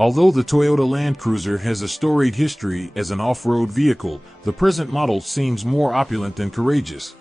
Although the Toyota Land Cruiser has a storied history as an off-road vehicle, the present model seems more opulent than courageous.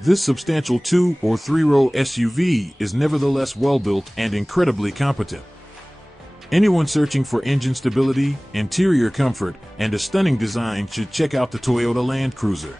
This substantial two- or three-row SUV is nevertheless well-built and incredibly competent. Anyone searching for engine stability, interior comfort, and a stunning design should check out the Toyota Land Cruiser.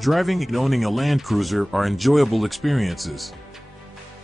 Driving and owning a Land Cruiser are enjoyable experiences.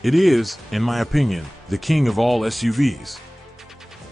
It is, in my opinion, the king of all SUVs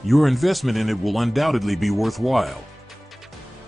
your investment in it will undoubtedly be worthwhile.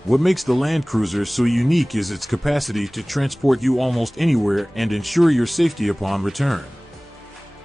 What makes the Land Cruiser so unique is its capacity to transport you almost anywhere and ensure your safety upon return.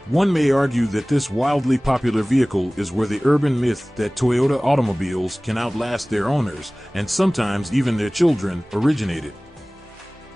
One may argue that this wildly popular vehicle is where the urban myth that Toyota automobiles can outlast their owners, and sometimes even their children, originated.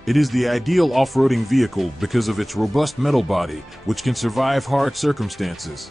It is the ideal off-roading vehicle because of its robust metal body, which can survive hard circumstances.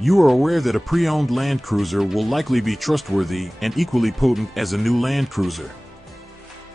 You are aware that a pre-owned Land Cruiser will likely be trustworthy and equally potent as a new Land Cruiser.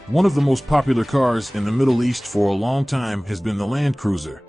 One of the most popular cars in the Middle East for a long time has been the Land Cruiser.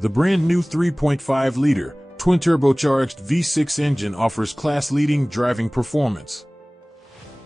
The brand new 3.5-liter, twin-turbocharged V6 engine offers class-leading driving performance.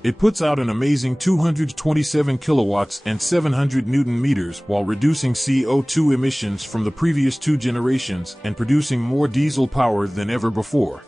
It puts out an amazing 227 kilowatts and 700 newton meters while reducing CO2 emissions from the previous two generations and producing more diesel power than ever before.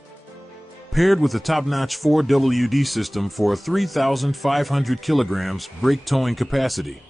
Paired with a top-notch 4WD system for a 3,500 kilograms brake towing capacity.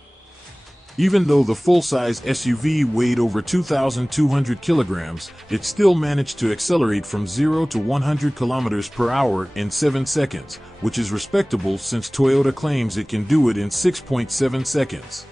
Even though the full-size SUV weighed over 2,200 kilograms, it still managed to accelerate from 0 to 100 kilometers per hour in 7 seconds, which is respectable since Toyota claims it can do it in 6.7 seconds.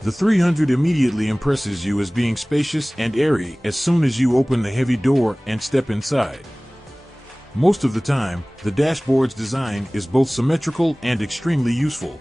The 300 immediately impresses you as being spacious and airy as soon as you open the heavy door and step inside. Most of the time, the dashboard's design is both symmetrical and extremely useful,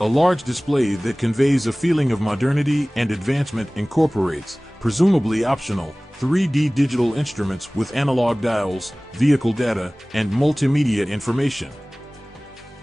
a large display that conveys a feeling of modernity and advancement incorporates, presumably optional, 3D digital instruments with analog dials, vehicle data, and multimedia information.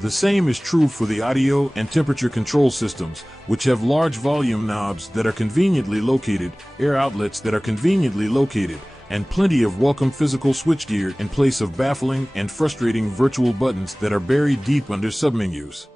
The same is true for the audio and temperature control systems, which have large volume knobs that are conveniently located, air outlets that are conveniently located, and plenty of welcome physical switchgear in place of baffling and frustrating virtual buttons that are buried deep under submenus.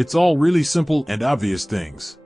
It's all really simple and obvious things.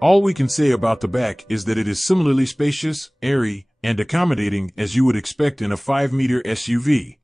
All we can say about the back is that it is similarly spacious, airy, and accommodating as you would expect in a 5-meter SUV.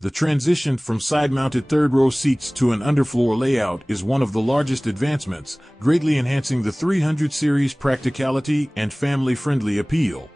The transition from side-mounted third-row seats to an underfloor layout is one of the largest advancements, greatly enhancing the 300 series practicality and family-friendly appeal.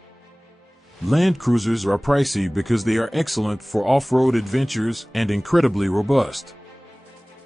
Land Cruisers are pricey because they are excellent for off-road adventures and incredibly robust.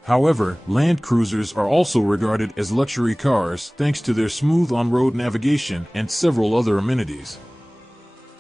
However, Land Cruisers are also regarded as luxury cars thanks to their smooth on-road navigation and several other amenities.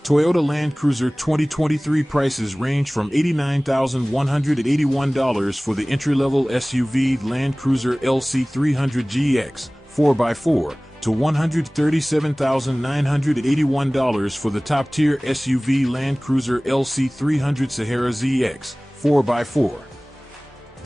Toyota Land Cruiser 2023 prices range from $89,181 for the entry-level SUV Land Cruiser LC300GX 4x4 to $137,981 for the top-tier SUV Land Cruiser LC300 Sahara ZX 4x4.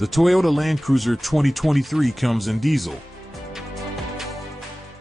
The Toyota Land Cruiser 2023 comes in diesel.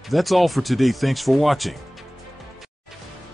That's all for today thanks for watching.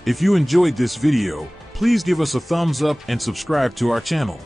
If you enjoyed this video, please give us a thumbs up and subscribe to our channel.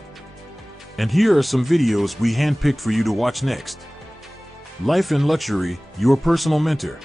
And here are some videos we handpicked for you to watch next. Life in Luxury, your personal mentor.